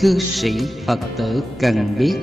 Cư sĩ Phật tử cần biết.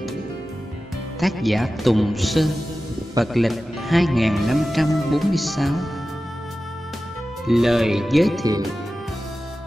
Tác giả Tùng Sơn Phật lịch 2546 Lời giới thiệu.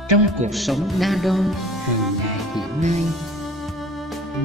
Trong cuộc sống đa đoan hàng ngày hiện nay,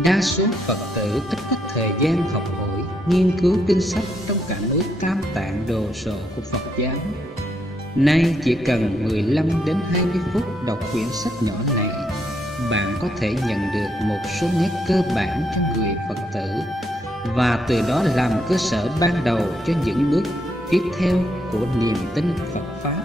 Đa số Phật tử ít có thời gian học hỏi, Nghiên cứu kinh sách trong cả núi tam tạng đồ sộ của Phật giáo. Nay chỉ cần 15 đến 20 phút đọc quyển sách nhỏ này bạn có thể nhận được một số nét cơ bản cho người Phật tử và từ đó làm cơ sở ban đầu cho những bước tiếp theo của niềm tin Phật Pháp.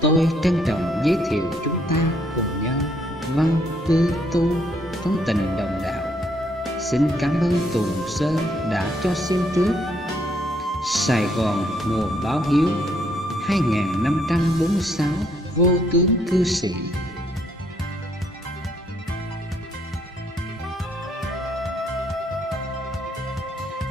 Tôi trân trọng giới thiệu chúng ta cùng nhau văn tư tu tốn tình đồng đạo. Xin cảm ơn Tùng Sơn đã cho xin trước Sài Gòn mùa báo hiếu 2546 vô tướng cư sĩ